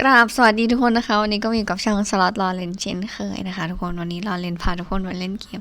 กราบสวัสดีทุกคนนะคะ วันนี้ก็มีกับช่องสล็อตรอเลนเช่นเคยนะคะ ทุกคนวันนี้รอเลนพาทุกคนมาเล่นเกม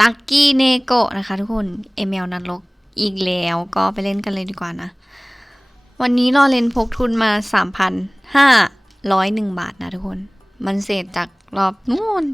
ลัคกี้เนโกะนะคะทุกคนเอเมลนัดลกอีกแล้วก็ไปเล่นกันเลยดีกว่านะ วันนี้รอเลนพกทุนมาสามพันห้าร้อยหนึ่งบาทนะทุกคน มันเศษจากรอบนู่น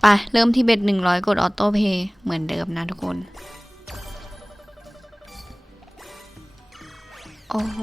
ไป เริ่มที่เบ็ดหนึ่งร้อยกดออโต้เพย์เหมือนเดิมนะทุกคน โอ้โห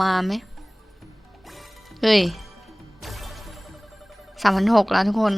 มาไหม เฮ้ยสามพันหกแล้วทุกคน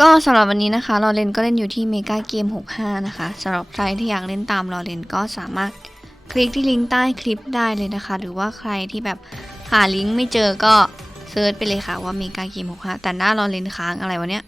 ก็สำหรับวันนี้นะคะราเลนก็เล่นอยู่ที่เมกาเกม 65 นะคะสำหรับใครที่อยากเล่นตามราเลนก็สามารถคลิกที่ลิงก์ใต้คลิปได้เลยนะคะ หรือว่าใครที่แบบหาลิงก์ไม่เจอก็เซิร์ชไปเลยค่ะว่าเมกาเกม 65 แต่หน้าราเลนค้างอะไรวะเนี้ย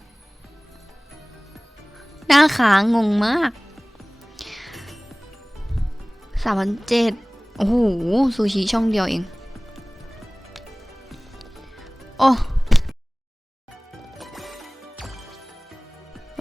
หน้าค้างงงมากสามพันเจ็ดโอ้โหซูชิช่องเดียวเอง โอ้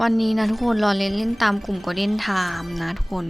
วันนี้นะทุกคนรอเล่นเล่นตามกลุ่ม Golden Time นะทุกคน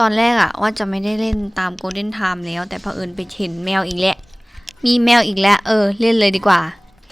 ตอนแรกอะว่าจะไม่ได้เล่นตาม Golden Time แล้ว แต่เผอิญไปเห็นแมวอีกแล้วมีแมวอีกแล้วเออ เล่นเลยดีกว่า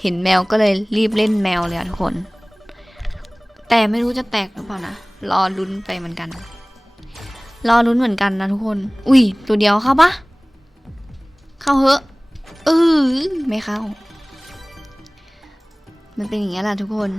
เห็นแมวก็เลยรีบเล่นแมวเลยอะทุกคน แต่ไม่รู้จะแตกหรือเปล่านะรอลุ้นไปเหมือนกัน รอลุ้นเหมือนกันนะทุกคน อุ้ยตัวเดียวเข้าปะเข้าเหอะเออไม่เข้า มันเป็นอย่างนี้ยแหละทุกคน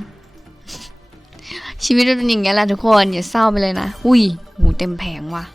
ชีวิตมันเป็นอย่างนี้ยแหละทุกคนอย่าเศร้าไปเลยนะอุ้ยหูเต็มแผงว่ะ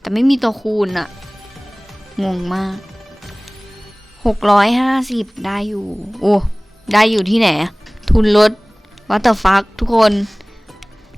แต่ไม่มีตัวคูณอะงงมากหกร้อยห้าสิบได้อยู่ โอ้ได้อยู่ที่ไหน ทุนลดวัตเตอร์ฟักทุกคน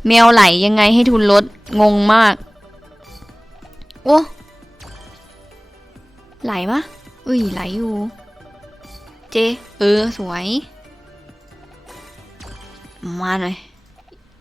แมวไหลยังไงให้ทุนลดงงมาก โอ้ไหลปะอุ้ยไหลอยู่ เจ เออ สวย มาหน่อย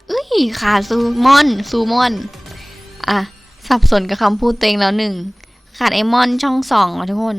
เอ้ยขาซูมอน ซูมอน อะ สับสนกับคำพูดตัวเองแล้วหนึ่ง ขาดไอมอนช่องสองอะทุกคน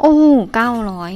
โอ้เก้าร้อย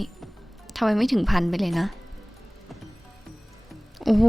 ทำไมไม่ถึงพันไปเลยนะ โอ้โห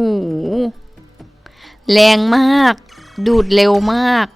แรงมาก ดูดเร็วมาก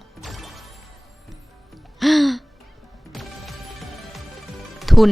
ทุน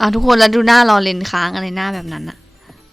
อะทุกคนแล้วดูหน้ารอเลนค้างอะไรหน้าแบบนั้นอะ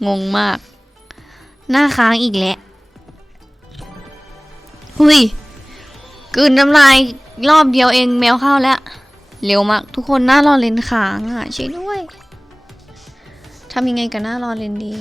งงมาก หน้าค้างอีกแล้วหุยกืนน้ำลายรอบเดียวเองแมวเข้าแล้ว เร็วมาก ทุกคนหน้ารอเลนค้างอะช่วยด้วยทำยังไงกับหน้ารอเลนดี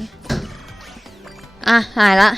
อะ หายละ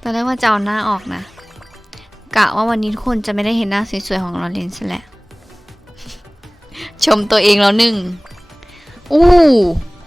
ตอนแรกว่าจะเอาหน้าออกนะ กะว่าวันนี้ทุกคนจะไม่ได้เห็นหน้าสวยๆของลอเรนซะและชมตัวเองแล้วหนึ่งอู้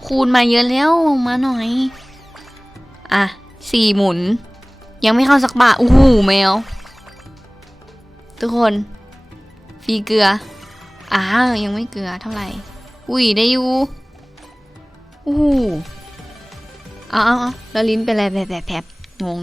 คูณมาเยอะแล้วมาหน่อย อะสี่หมุน ยังไม่เข้าสักบาทอู้หูแมว ทุกคนฟีเกลืออ่ายังไม่เกลือเท่าไหร่ อุ้ยได้อยู่อู้หูเอาเอาเอาแล้วลิ้นเป็นอะไรแบบแบบแบบงง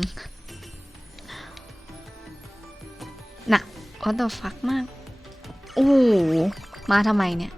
น่ะ what the fuck มากโอ้โหมาทำไมเนี่ย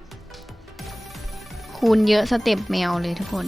คูณเยอะสเต็ปแมวเลยทุกคน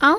เอ้า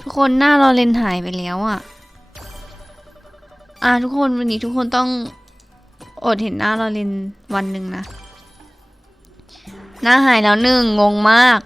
ทุกคนหน้าเราเลนหายไปแล้วอะ่ะ อ่าทุกคนวันนี้ทุกคนต้องอดเห็นหน้าเราเลนวันหนึ่งนะ หน้าหายแล้วหนึ่งงงมาก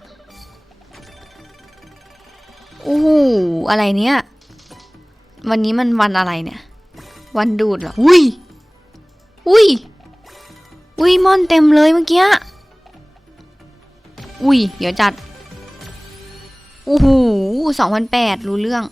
โอ้โหอะไรเนี่ย วันนี้มันวันอะไรเนี่ย วันดูดเหรอ อุ้ย อุ้ย อุ้ยมอนเต็มเลยเมื่อกี้ อุ้ย เดี๋ยวจัดโอ้โหสองพันแปดรู้เรื่อง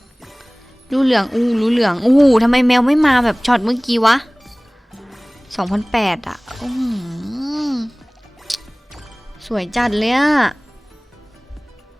รู้เหลือง อู้รู้เหลือง อู้หูทำไมแมวไม่มาแบบช็อตเมื่อกี้วะสองพันแปดอะอือหือสวยจัดเลยอะ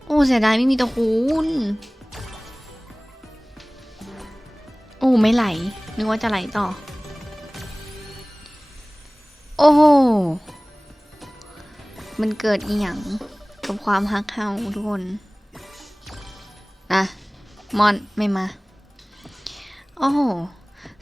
โอ้เสียดายไม่มีตะคูณโอ้ไม่ไหล นึกว่าจะไหลต่อ โอ้โห มันเกิดอีหยังกับความฮักเฮาทุกคน อะมอนไม่มา โอ้โห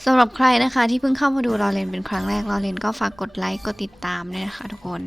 สำหรับใครนะคะที่เพิ่งเข้ามาดูรอเลนเป็นครั้งแรกรอเลนก็ฝากกดไลค์กดติดตามด้วยนะคะทุกคน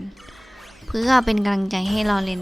เพื่อเป็นกำลังใจให้รอเลน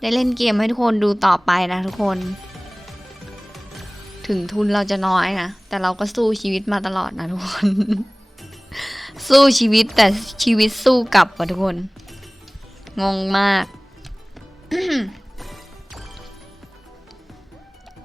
ได้เล่นเกมให้ทุกคนดูต่อไปนะทุกคน ถึงทุนเราจะน้อยนะแต่เราก็สู้ชีวิตมาตลอดนะทุกคน สู้ชีวิตแต่ชีวิตสู้กลับว่ะทุกคน งงมาก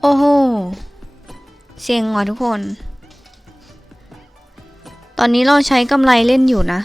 โอ้โหเสียงว่ะทุกคน ตอนนี้เราใช้กำไรเล่นอยู่นะ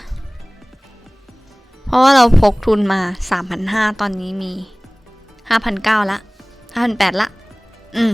เพราะว่าเราพกทุนมา 3,500 ตอนนี้มี 5,900 ละ 5,800 ละ อืม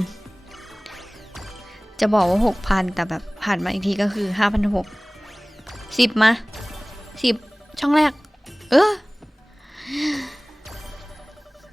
จะบอกว่า 6,000 แต่แบบผ่านมาอีกทีก็คือ 5,600สิบมาสิบช่องแรก เออ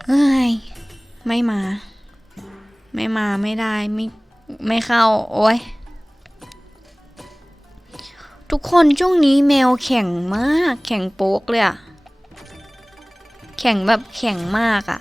เอ้ยไม่มา ไม่มาไม่ได้ไม่ไม่เข้า โอ้ยทุกคนช่วงนี้แมวแข็งมาก แข็งโป๊กเลยอะแข็งแบบแข็งมากอะ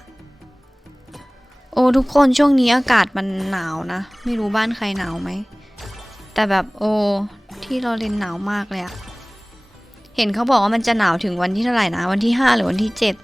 โอ้ทุกคนช่วงนี้อากาศมันหนาวนะ ไม่รู้บ้านใครหนาวไหม แต่แบบโอ้ที่เราเรียนหนาวมากเลยอะเห็นเขาบอกว่ามันจะหนาวถึงวันที่เท่าไหร่นะ วันที่ห้าหรือวันที่เจ็ด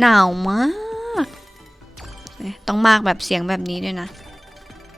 หนาวมาก ต้องมากแบบเสียงแบบนี้ด้วยนะ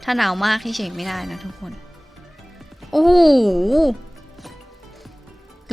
ถ้าหนาวมากที่เฉยไม่ได้นะทุกคน โอ้โห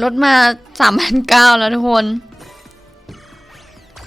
ลดมาสามพันเก้าแล้วทุกคน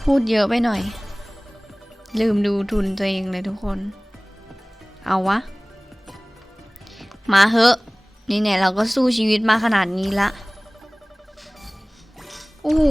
พูดเยอะไปหน่อย ลืมดูทุนตัวเองเลยทุกคน เอาวะ มาเหอะ นี่เนี่ยเราก็สู้ชีวิตมาขนาดนี้ละโอ้โห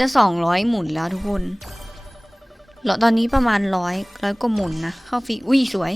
จะสองร้อยหมุนแล้วทุกคน หรอตอนนี้ประมาณร้อยร้อยกว่าหมุนนะ เข้าฟรีอุ้ยสวย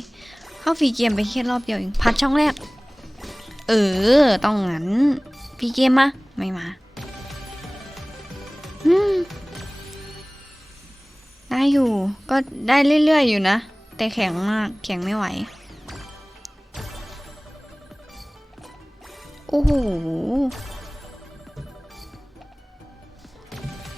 เข้าฟรีเกมไปแค่รอบเดียวเองพัดช่องแรก เออ ต้องงั้นพี่เกมมา ไม่มาอืมได้อยู่ ก็ได้เรื่อยๆอยู่นะ แต่แข็งมาก แข็งไม่ไหว โอ้โห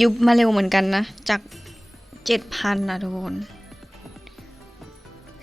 ยุบมาเร็วเหมือนกันนะ จากเจ็ดพันนะทุกคน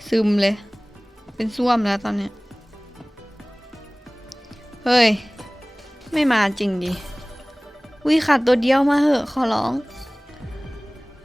ซึมเลย เป็นส้วมแล้วตอนเนี้ยเฮ้ย ไม่มาจริงดิวิขาดตัวเดียวมาเหอะขอร้อง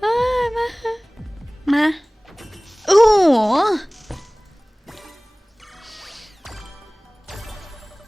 อมา มาโอ้โห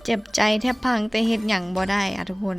เจ็บใจแทบพังแต่เฮ็ดหยังบ่ได้อะทุกคน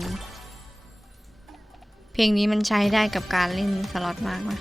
เพลงนี้มันใช้ได้กับการเล่นสล็อตมากนะ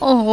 โอ้โห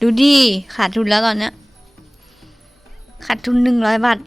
ดูดิขาดทุนแล้วตอนเนี้ยขาดทุนหนึ่งร้อยบาท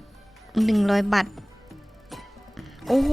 หนึ่งร้อยบาท โอ้โห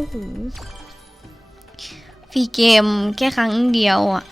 ฟรีเกมแค่ครั้งเดียวอะ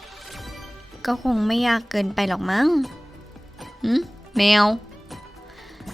ก็คงไม่ยากเกินไปหรอกมั้งหืมแมว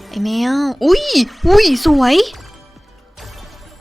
ไอแมว อุ้ย อุ้ย สวย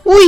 อุ้ย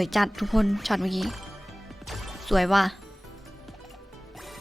วยจัดทุกคนช็อตเมื่อกี้ สวยว่ะ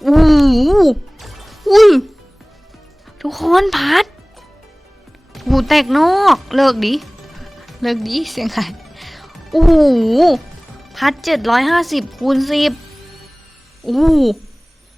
อู้หูอุ้ยทุกคนพัดหูแตกนอก เลิกดิ เลิกดิเสียงใครโอ้โหพัดเจ็ดร้อยห้าสิบคูณสิบโอ้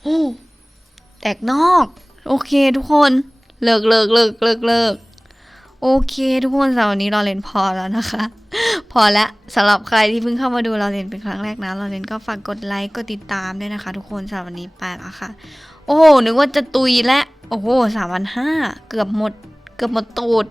โหแตกนอก โอเคทุกคน เลิกเลิกเลิกเลิกเลิกโอเค ทุกคนสำหรับวันนี้เราเล่นพอแล้วนะคะ พอแล้วสำหรับใครที่เพิ่งเข้ามาดูเราเล่นเป็นครั้งแรกนะ เราเล่นก็ฝากกดไลค์กดติดตามด้วยนะคะ ทุกคนสำหรับวันนี้ไปแล้วค่ะ โอ้โหนึกว่าจะตุยและโอ้โหสามพันห้าเกือบหมด เกือบหมดตูด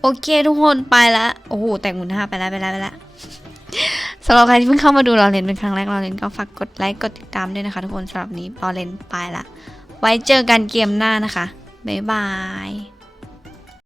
โอเคทุกคนไปล้วโอ้โหแตกหมุนห้าไปแล้วไปแล้วไปแล้วสำหรับใครที่เพิ่งเข้ามาดูเราเล่นเป็นครั้งแรกเราเล่นก็ฝากกดไลค์กดติดตามด้วยนะคะ ทุกคนสำหรับนนี้เราเล่นไปละไว้เจอกันเกมหน้านะคะบ๊ายบาย